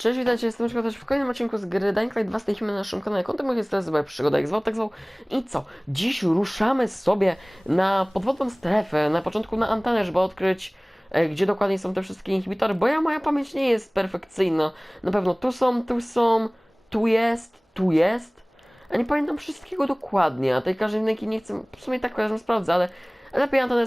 Cześć, witajcie, jestem Szkoda też w kolejnym odcinku z gry Dying Light 2 staliśmy na naszym kanale Kontynuuję jest teraz przygoda jak zwał, tak zwał. I co? Dziś ruszamy sobie na podwodną strefę, na początku na antenę, żeby odkryć e, gdzie dokładnie są te wszystkie inhibitory, bo ja, moja pamięć nie jest perfekcyjna. Na pewno tu są, tu są, tu jest, tu jest. A nie pamiętam wszystkiego dokładnie, a tej każdej nie chcę, w sumie tak razem sprawdzę, ale lepiej antenę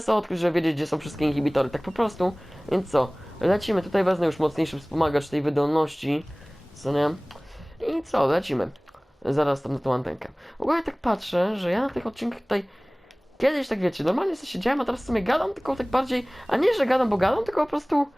sobie odkryć, żeby wiedzieć gdzie są wszystkie inhibitory, tak po prostu. Więc co? Lecimy, tutaj wezmę już mocniejszy wspomagacz tej wydolności, co nie? I co, lecimy. Zaraz tam na tą antenkę. W ogóle tak patrzę, że ja na tych odcinkach tutaj kiedyś tak wiecie, normalnie sobie siedziałem, a teraz w sumie gadam, tylko tak bardziej, a nie, że gadam, bo gadam, tylko po prostu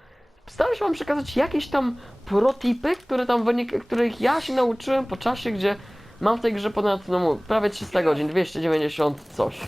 staram się wam przekazać jakieś tam protipy, które tam wynik, których ja się nauczyłem po czasie, gdzie mam w tej grze ponad, no prawie 300 godzin, 290 coś.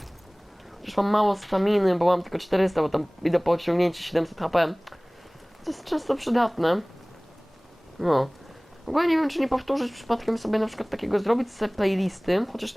Przecież mam mało staminy, bo mam tylko 400, bo tam idę po osiągnięcie 700 HP. To jest często przydatne. No. W ogóle nie wiem, czy nie powtórzyć przypadkiem sobie na przykład takiego, zrobić sobie playlisty, chociaż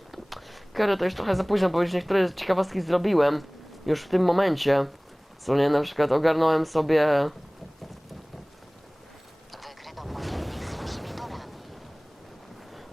Kerry to już trochę za późno, bo już niektóre ciekawostki zrobiłem już w tym momencie. Co nie, na przykład ogarnąłem sobie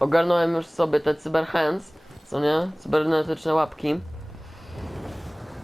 ogarnąłem już sobie te cyberhands, co nie? Cybernetyczne łapki.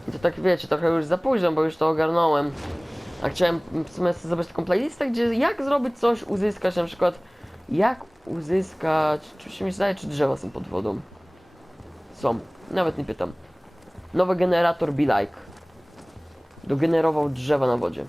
I to tak wiecie, trochę już za późno, bo już to ogarnąłem. A chciałem w sumie sobie zrobić taką playlistę, gdzie jak zrobić coś, uzyskać na przykład jak uzyskać, czy się mi zdaje, czy drzewa są pod wodą. Są, nawet nie pytam. Nowy generator Be Like. Dogenerował drzewa na wodzie.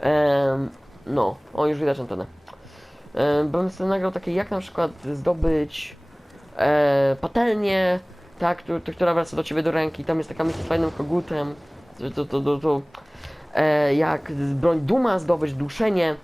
Em, no, o już widać antenę. E, bym sobie nagrał takie jak na przykład zdobyć e, patelnię, tak, tu, tu, która wraca do ciebie do ręki, tam jest taka misja z fajnym kogutem, to, to, to, to, to e, jak broń duma zdobyć, duszenie.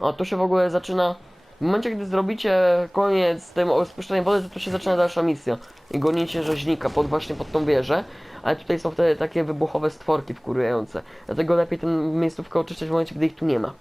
O, tu się w ogóle zaczyna, w momencie gdy zrobicie koniec z tym spuszczeniem wody, to tu się zaczyna dalsza misja i gonicie rzeźnika pod, właśnie pod tą wieżę, ale tutaj są wtedy takie wybuchowe stworki wkurujące. Dlatego lepiej tę miejscówkę oczyszczać w momencie, gdy ich tu nie ma.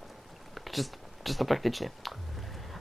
Czysto, czysto praktycznie.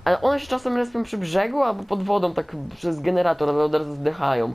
Ale one się czasem respią przy brzegu albo pod wodą, tak przez generator, ale od razu zdychają.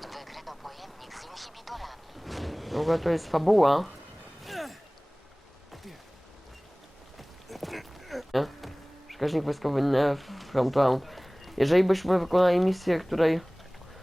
Wykryto pojemnik z inhibitorami. W ogóle to jest fabuła. Nie? Przekaźnik wojskowy Nef Round. Jeżeli byśmy wykonali misję, której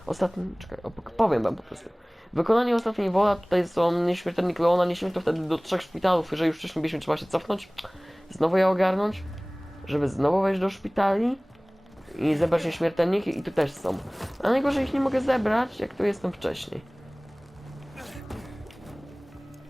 ostatni. Czekaj, powiem wam po prostu. Wykonanie ostatniej wola, tutaj są nieśmiertelnik Leona, niesiemy to wtedy do trzech szpitalów, jeżeli już wcześniej byśmy trzeba się cofnąć, znowu je ogarnąć, żeby znowu wejść do szpitali i zebrać nieśmiertelniki i tu też są. A najgorzej ich nie mogę zebrać, jak tu jestem wcześniej.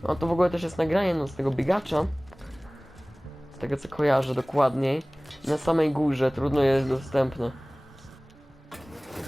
No to w ogóle też jest nagranie no, z tego biegacza. Z tego co kojarzę dokładniej. Na samej górze, trudno jest dostępne.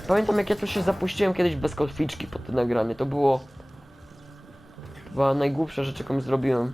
Pamiętam jak ja tu się zapuściłem kiedyś bez kotwiczki pod to nagranie. To było... Chyba najgłupsza rzecz jaką zrobiłem.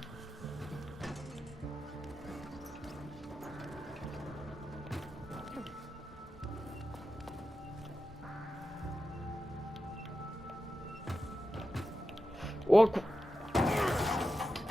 O ku...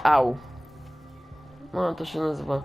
Au. No to się nazywa.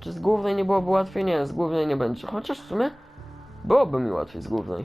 Czy z głównej nie byłoby łatwiej? Nie, z głównej nie będzie. Chociaż w sumie byłoby mi łatwiej z głównej.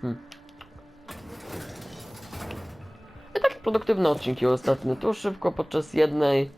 Hmm. I takie produktywne odcinki ostatnio. Tu szybko podczas jednej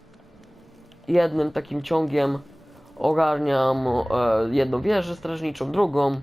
jednym takim ciągiem ogarniam e, jedną wieżę strażniczą, drugą.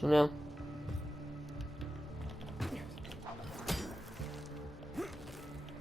Co nie?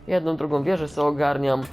Jedną, drugą wieżę sobie ogarniam.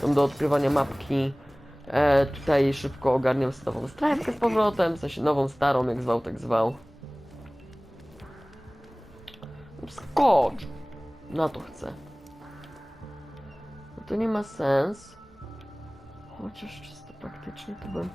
Tą do odkrywania mapki. E, tutaj szybko ogarniam sobie nową strefkę z powrotem, w sensie nową, starą, jak zwał, tak zwał. Skocz! Na to chcę. No to nie ma sens. Chociaż czysto praktycznie to bym...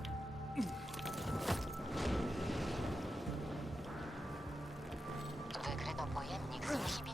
Wykryto pojemnik z.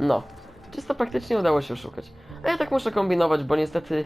No. Czysto praktycznie udało się oszukać. A ja tak muszę kombinować, bo niestety...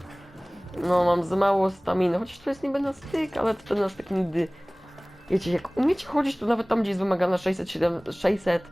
No, mam za mało staminy, chociaż to jest niby na styk, ale to ten nasz tak nigdy... Wiecie, jak umiecie chodzić, to nawet tam, gdzie jest wymagana 600, 700, 600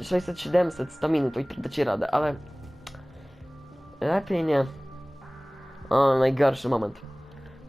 600-700 staminy, to i tak dacie radę, ale... Lepiej nie. O, najgorszy moment.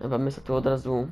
Chyba my sobie tu od razu...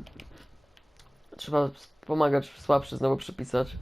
Trzeba pomagać słabszy znowu przypisać.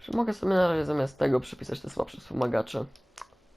Czy mogę sobie na razie zamiast tego przypisać te słabsze wspomagacze?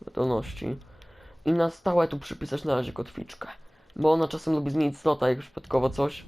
Zdolności. I na stałe tu przypisać na razie kotwiczkę. Bo ona czasem lubi zmienić slota, jak przypadkowo coś.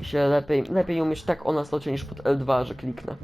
I się lepiej, lepiej ją mieć tak o na slocie niż pod L2, że kliknę.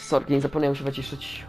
Sorki, nie zapomniałem się wyciszyć.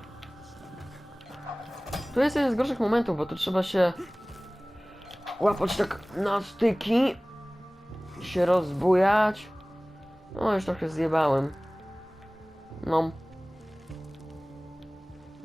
To jest jeden z gorszych momentów, bo tu trzeba się łapać tak na styki, się rozbujać. No, już trochę zjebałem. No.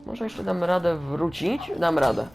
Może jeszcze dam radę wrócić? Dam radę.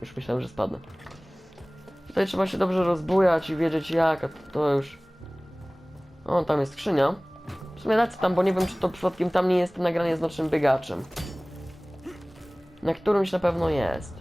Już myślałem, że spadnę. Tutaj trzeba się dobrze rozbujać i wiedzieć jak, a to już... O, tam jest skrzynia. W sumie lecę tam, bo nie wiem, czy to przypadkiem tam nie jest nagranie z nocnym biegaczem. Na którymś na pewno jest.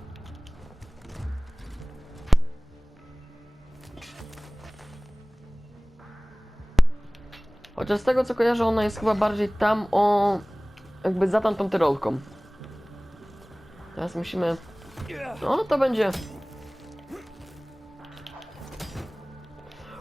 Chociaż z tego co kojarzę, ona jest chyba bardziej tam o... jakby za tamtą tyrolką. Teraz musimy... No to będzie...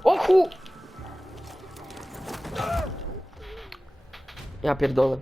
Ochu! Ja pierdolę.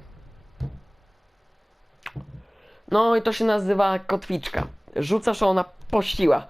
No i to się nazywa kotwiczka. Rzucasz, ona pościła.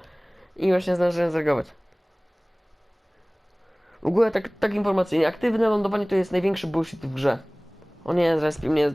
I właśnie zdążyłem zareagować. W ogóle tak, tak informacyjnie, aktywne lądowanie to jest największy bullshit w grze. O nie, zrespił mnie.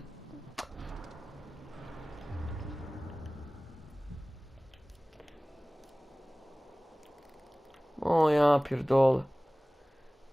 O ja pierdolę.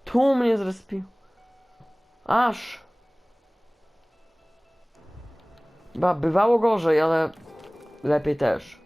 Tu mnie zrespił. Aż. Ba, bywało gorzej, ale lepiej też.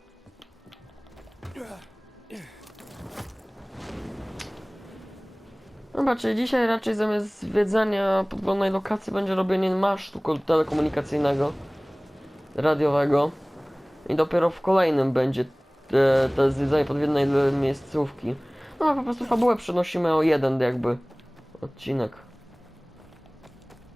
Dobra, czyli dzisiaj raczej zamiast zwiedzania podwodnej lokacji będzie robienie masztu telekomunikacyjnego, radiowego. I dopiero w kolejnym będzie te, te zwiedzanie podwodnej miejscówki. No po prostu fabułę przenosimy o jeden jakby odcinek.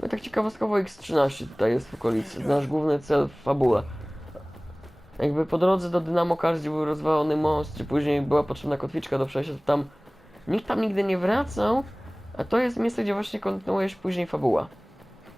No i tak ciekawostkowo X13 tutaj jest w okolicy. Nasz główny cel w fabule. Jakby po drodze do Dynamo Cars, gdzie był rozwalony most, czy później była potrzebna kotwiczka do przejścia, to tam nikt tam nigdy nie wracał, a to jest miejsce, gdzie właśnie kontynuuje się później fabuła.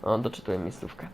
O, doczytuję miejscówkę.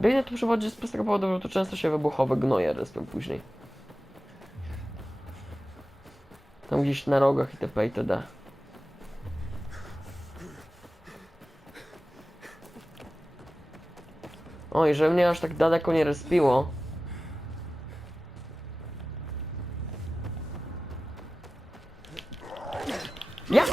Biegnę tu przywodzić z prostego powodu, że tu często się wybuchowe gnoje respią później. Tam gdzieś na rogach itp. itd. Oj, że mnie aż tak daleko nie respiło.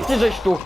Ty żeś tu?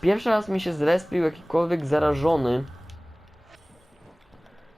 Pierwszy raz mi się zrespił jakikolwiek zarażony.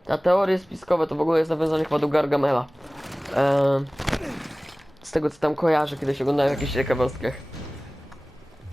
Ta teorie spiskowe to w ogóle jest nawiązanie chyba do Gargamela. Eee, z tego co tam kojarzę, kiedy się oglądałem w jakichś ciekawostkach.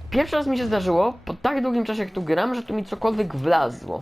Pierwszy raz mi się zdarzyło, po tak długim czasie jak tu gram, że tu mi cokolwiek wlazło.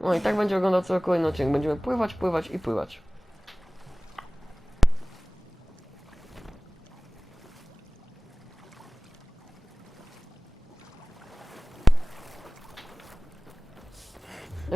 No i tak będzie wyglądał cały kolejny odcinek. Będziemy pływać, pływać i pływać.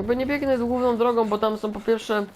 Jakby nie biegnę główną drogą, bo tam są po pierwsze,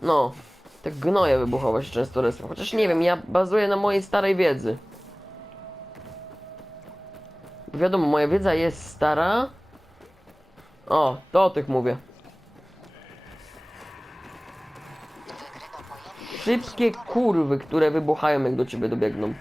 no, te gnoje wybuchowe się często respią. Chociaż nie wiem, ja bazuję na mojej starej wiedzy. Wiadomo, moja wiedza jest stara. O, to o tych mówię. Szybkie kurwy, które wybuchają jak do ciebie dobiegną.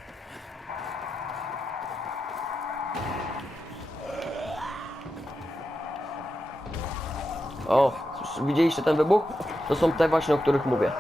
Widzieliście ten wybuch? To są te właśnie, o których mówię.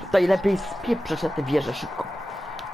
Tutaj lepiej spieprzeć na te wieże szybko.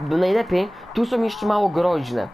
Bo najlepiej, tu są jeszcze mało groźne.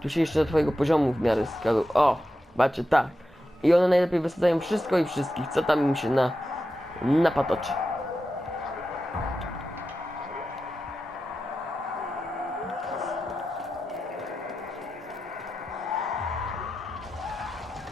Tu się jeszcze do twojego poziomu w miarę skalu. O, patrzcie, tak. I one najlepiej wysadzają wszystko i wszystkich, co tam im się na, napatoczy.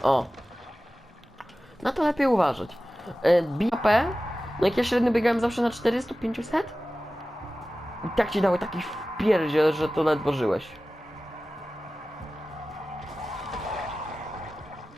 O. Lepiej uważać. E, BAP No jak ja średnio biegałem zawsze na 400-500? I tak ci dały taki wpierdziel, że to ledwo żyłeś.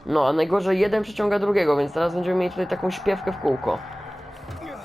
No, a najgorzej jeden przyciąga drugiego, więc teraz będziemy mieli tutaj taką śpiewkę w kółko.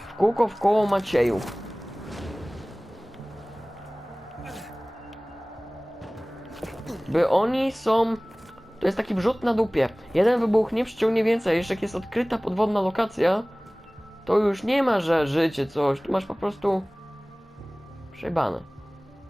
W kółko w koło Macieju. By oni są... To jest taki wrzut na dupie. Jeden wybuch nie przyciągnie więcej, jeszcze jak jest odkryta podwodna lokacja, to już nie ma, że życie coś, tu masz po prostu... Przejebane.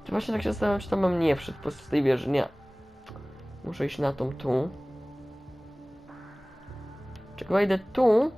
Czy właśnie tak się zastanawiam, czy tam bym nie wszedł po prostu z tej wieży, nie. Muszę iść na tą tu. Czy wejdę tu...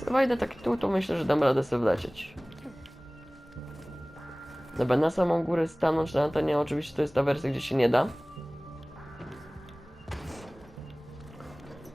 Jak wejdę tak tu, to myślę, że dam radę sobie wlecieć. Dobra, na samą górę stanąć na antenie, oczywiście to jest ta wersja, gdzie się nie da.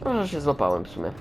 Może się złapałem w sumie.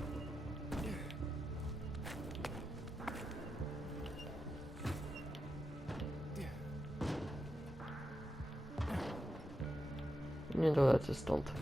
Nie dolecę stąd.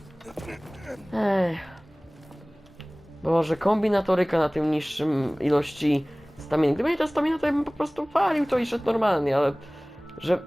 Ej. Boże, kombinatoryka na tym niższym ilości staminy. Gdyby nie ta stamina, to ja bym po prostu walił to i szedł normalnie, ale... Że...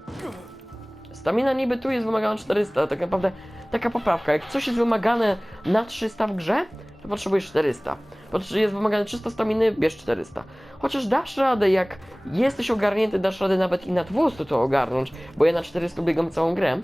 Stamina niby tu jest wymagana 400, ale tak naprawdę taka poprawka. Jak coś jest wymagane na 300 w grze, to potrzebujesz 400. Potrze- jest wymagane 300 staminy, bierz 400. Chociaż dasz radę, jak jesteś ogarnięty, dasz radę nawet i na 200 to ogarnąć, bo ja na 400 biegam całą grę.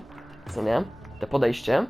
Co nie? Te podejście.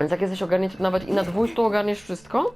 Więc jak jesteś ogarnięty, nawet i na 200 ogarniesz wszystko,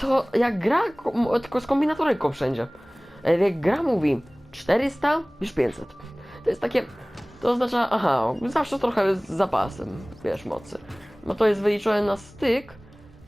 to jak gra, ko- tylko z kombinatoryką wszędzie. E, Jak gra mówi 400, już 500. To jest takie, to oznacza, aha, zawsze trochę z zapasem, wiesz, mocy. No to jest wyliczone na styk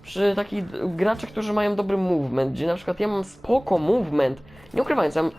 przy takich graczach, którzy mają dobry movement, gdzie na przykład ja mam spoko movement, nie ukrywając, ja mam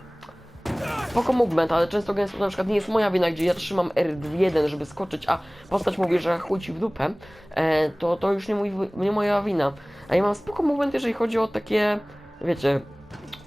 spoko movement, ale często gęsto to na przykład nie jest moja wina, gdzie ja trzymam R1, żeby skoczyć, a postać mówi, że chuj w dupę, e, to, to już nie, mój, nie moja wina. A ja mam spoko movement, jeżeli chodzi o takie, wiecie,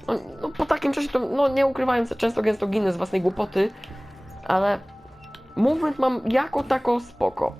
no, no po takim czasie to, no nie ukrywając, często gęsto ginę z własnej głupoty, ale movement mam jako tako spoko,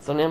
co nie?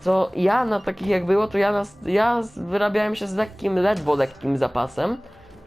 Co ja na takich jak było, to ja, ja wyrabiałem się z lekkim, ledwo lekkim zapasem,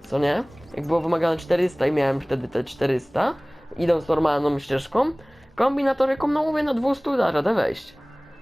co nie? Jak było wymagane 400 i miałem wtedy te 400, idąc normalną ścieżką, kombinatoryką, no mówię, na 200 da radę wejść.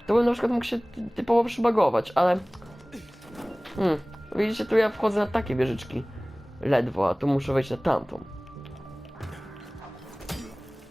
To bym na przykład mógł się ty- typowo przybagować, ale... Hmm, widzicie, tu ja wchodzę na takie wieżyczki. Ledwo, a tu muszę wejść na tamtą.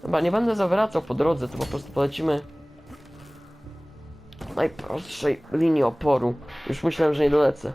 Chyba nie będę zawracał po drodze, to po prostu polecimy najprostszej linii oporu. Już myślałem, że nie dolecę.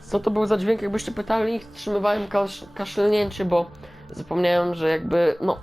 Co to był za dźwięk, jakbyście pytali? Wstrzymywałem kasz kaszlnięcie, bo zapomniałem, że jakby, no,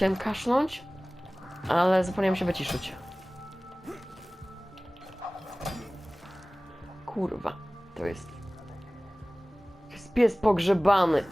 chciałem kasznąć, ale zapomniałem się wyciszyć. Kurwa, to jest... To jest pies pogrzebany.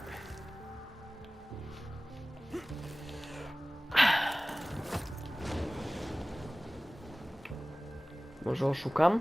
Może oszukam?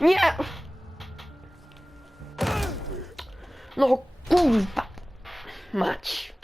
Nie! No kurwa! Mać!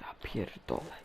Ja pierdolę.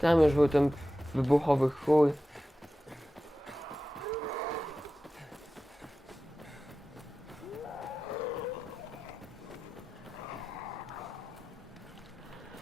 Tam już był ten wybuchowy chuj.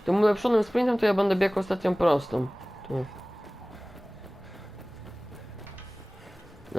Tym ulepszonym sprintem to ja będę biegł ostatnią prostą. Tu.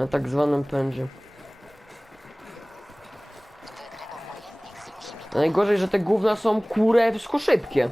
Na tak zwanym pędzie. Najgorzej, że te gówna są kurewsko szybkie.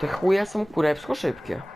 Te chuje są kurewsko szybkie.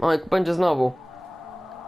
O, jak będzie znowu.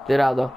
Ty rado.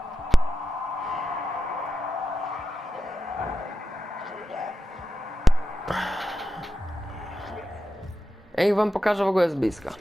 Ja ich wam pokażę w ogóle z bliska.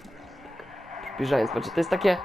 Przybliżając, patrzcie, to jest takie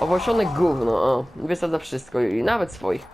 owłosione gówno, o, wysadza wszystko i nawet swoich.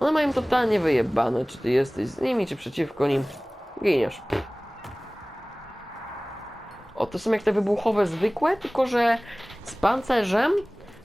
One mają totalnie wyjebane, czy ty jesteś z nimi, czy przeciwko nim. Giniesz. O, to są jak te wybuchowe zwykłe, tylko że z pancerzem,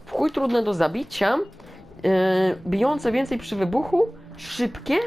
w chuj trudne do zabicia, yy, bijące więcej przy wybuchu, szybkie,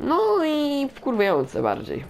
no i wkurwiające bardziej.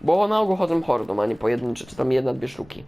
Bo na ogół chodzą hordą, a nie pojedyncze, czy tam jedna, dwie sztuki.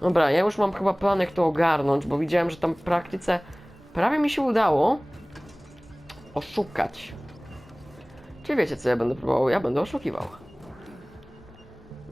Dobra, ja już mam chyba plan jak to ogarnąć, bo widziałem, że tam w praktyce prawie mi się udało oszukać. Czy wiecie co ja będę próbował? Ja będę oszukiwał.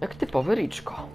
Jak typowy Riczko.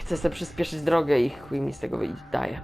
Chcę sobie przyspieszyć drogę i chuj mi z tego wyjść daje.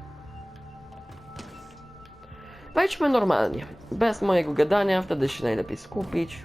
Wejdźmy normalnie, bez mojego gadania, wtedy się najlepiej skupić.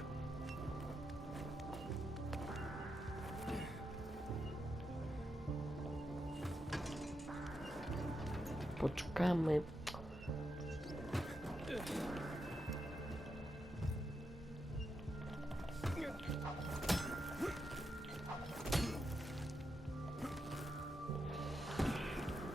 Poczekamy.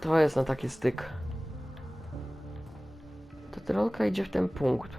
To jest na taki styk. Ta trolka idzie w ten punkt.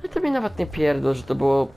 Ale to mi nawet nie pierdol, że to było...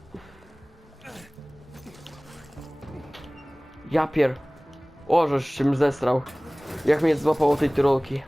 Ja pier... O, żeś czym zesrał. Jak mnie złapało tej trolki.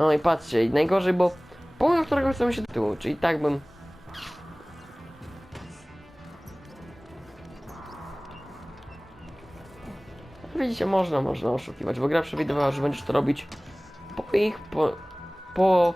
No i patrzcie, i najgorzej, bo punkt, którego chcemy się tyłu, czyli tak bym... Widzicie, można, można oszukiwać, bo gra przewidywała, że będziesz to robić po ich, po, po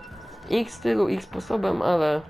ich stylu, ich sposobem, ale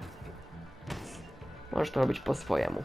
możesz to robić po swojemu.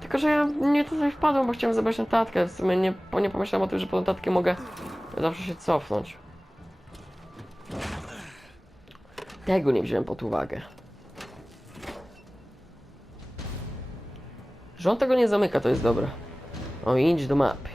Tylko, że ja nie tutaj wpadłem, bo chciałem zabrać notatkę, w sumie nie, nie pomyślałem o tym, że po notatkę mogę zawsze się cofnąć. Tego nie wziąłem pod uwagę. Że on tego nie zamyka, to jest dobre. O, idź do mapy.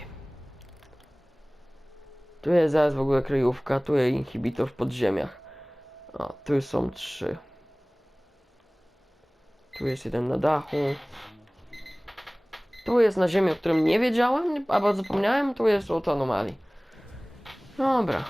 Tu jest zaraz w ogóle kryjówka, tu jest inhibitor w podziemiach. O, tu są trzy. Tu jest jeden na dachu. Tu jest na ziemi, o którym nie wiedziałem, albo zapomniałem, tu jest od anomalii. Dobra.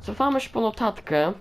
Cofamy się po notatkę.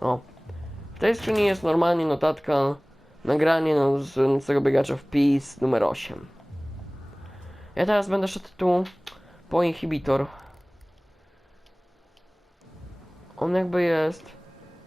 O. W tej skrzyni jest normalnie notatka, nagranie no, z nocnego biegacza wpis numer 8. Ja teraz będę szedł tu po inhibitor. On jakby jest,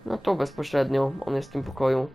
no tu bezpośrednio, on jest w tym pokoju.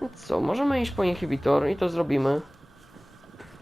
Więc co, możemy iść po inhibitor i to zrobimy.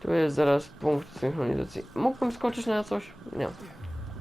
Tu jest zaraz punkt synchronizacji. Mógłbym skoczyć na coś? Nie.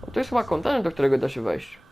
O, to jest chyba kontener, do którego da się wejść.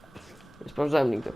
Nie sprawdzałem nigdy.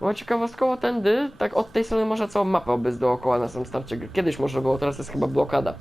Bo ciekawostkowo tędy, tak od tej strony można całą mapę obyć dookoła na samym starcie gry. Kiedyś może było, teraz jest chyba blokada.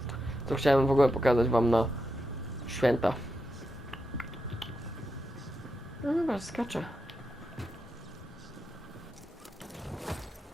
Co chciałem w ogóle pokazać wam na święta. No dobra, skaczę.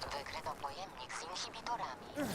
Wykryto pojemnik z inhibitorami.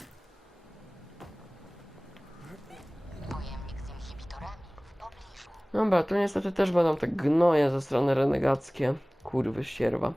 Pojemnik z inhibitorami w pobliżu. Dobra, tu niestety też będą te gnoje ze strony renegackie. Kurwy sierwa.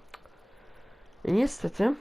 I niestety...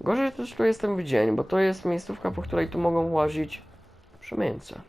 Gorzej też tu jestem w dzień, bo to jest miejscówka, po której tu mogą łazić przemieńce.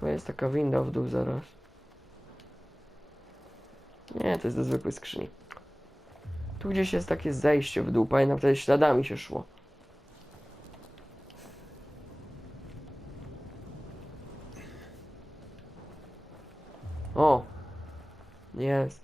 Tu jest taka winda w dół zaraz. Nie, to jest do zwykłej skrzyni. Tu gdzieś jest takie zejście w dół, pamiętam wtedy śladami się szło. O! Jest.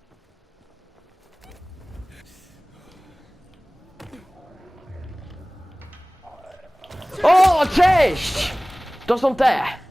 O, cześć! To są te!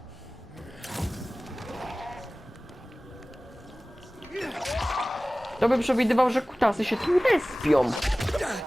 To bym przewidywał, że kutasy się tu respią.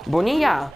Bo nie ja.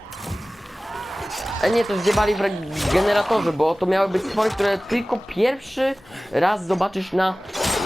A nie, to zjebali w generatorze, bo to miały być stwory, które tylko pierwszy raz zobaczysz na,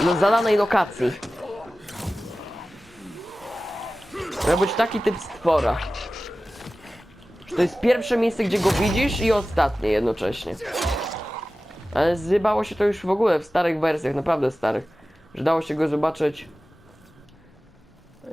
na zadanej lokacji. Miał być taki typ stwora. To jest pierwsze miejsce, gdzie go widzisz i ostatnie jednocześnie. Ale zjebało się to już w ogóle w starych wersjach, naprawdę starych. Że dało się go zobaczyć...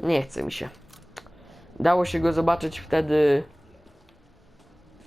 Nie chce mi się. Dało się go zobaczyć wtedy...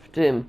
W tym...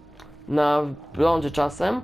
Na lądzie czasem.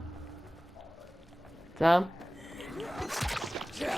Tam.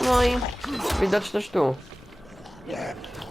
No i... Widać też tu.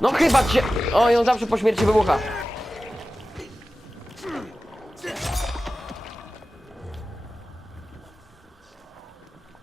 No chyba cię... O, on zawsze po śmierci wybucha.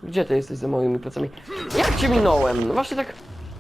Gdzie ty jesteś za moimi plecami? Jak cię minąłem? No właśnie tak...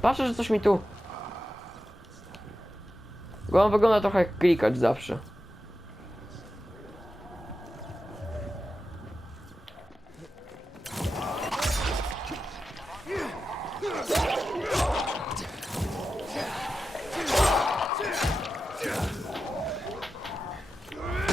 Patrzę, że coś mi tu... Bo on wygląda trochę jak klikać zawsze.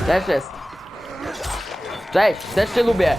Też jest. Cześć, też cię lubię.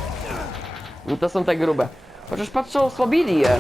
No to są te grube. Chociaż patrzę, osłabili je.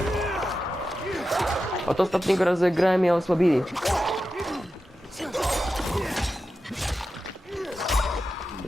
Od ostatniego razu grałem je osłabili.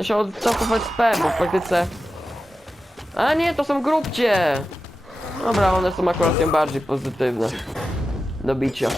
Się odcofać z P, bo w praktyce... A nie, to są grubcie! Dobra, one są akurat bardziej pozytywne. Do bicia.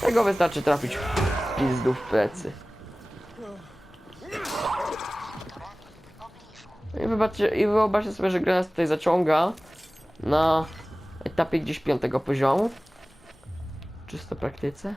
Tego wystarczy trafić w pizdu w plecy. I wybaczcie, i wyobraźcie sobie, że gra tutaj zaciąga na etapie gdzieś piątego poziomu. Czysto praktyce.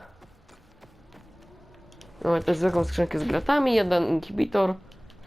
Mamy też zwykłą skrzynkę z gratami, jeden inhibitor.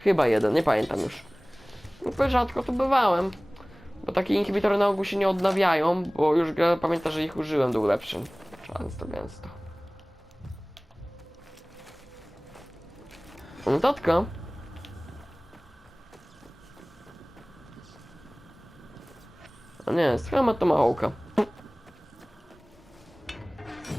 Chyba jeden, nie pamiętam już. No, rzadko tu bywałem. Bo takie inhibitory na ogół się nie odnawiają, bo już gra pamięta, że ich użyłem do ulepszeń. Często, gęsto. Notatka. A nie, schema to małołka.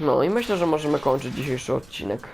No i myślę, że możemy kończyć dzisiejszy odcinek.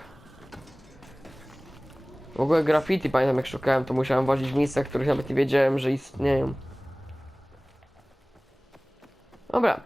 W ogóle graffiti, pamiętam jak szukałem, to musiałem wozić w miejscach, których nawet nie wiedziałem, że istnieją. Dobra,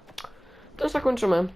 to już zakończymy.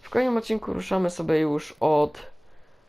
W kolejnym odcinku ruszamy sobie już od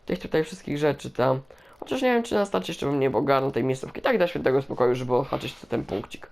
tych tutaj wszystkich rzeczy tam. Chociaż nie wiem, czy na starcie jeszcze bym nie ogarnął tej miejscówki. Tak dla świętego spokoju, żeby ohaczyć ten punkcik.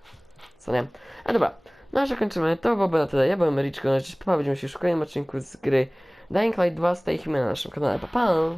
Co nie? A dobra, no że kończymy. To byłoby na tyle. Ja byłem Riczko, no pa, widzimy się w kolejnym odcinku z gry Dying Light 2. Stajemy na naszym kanale. Pa, pa!